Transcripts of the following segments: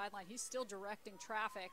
sideline. He's still directing traffic.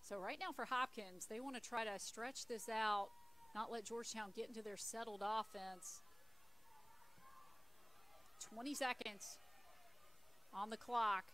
So right now for Hopkins, they want to try to stretch this out, not let Georgetown get into their settled offense. 20 seconds on the clock.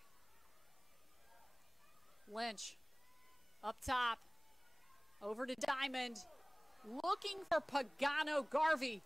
Lynch up top, over to Diamond, looking for Pagano. Garvey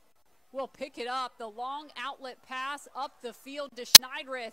will pick it up. The long outlet pass up the field to Schneiderith.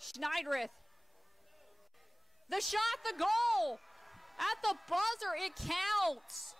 Schneiderith. The shot, the goal. At the buzzer, it counts.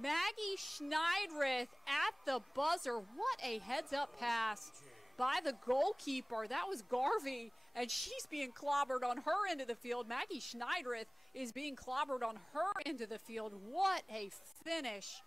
Maggie Schneiderith at the buzzer. What a heads up pass by the goalkeeper. That was Garvey, and she's being clobbered on her end of the field. Maggie Schneiderith is being clobbered on her end of the field. What a finish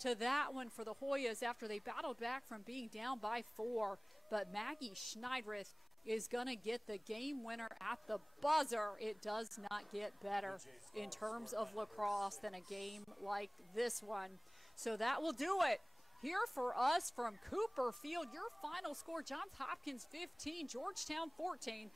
to that one for the Hoyas after they battled back from being down by four. But Maggie Schneiderith is going to get the game winner at the buzzer. It does not get better in terms of lacrosse than a game like this one. So that will do it. Here for us from Cooper Field, your final score Johns Hopkins 15, Georgetown 14.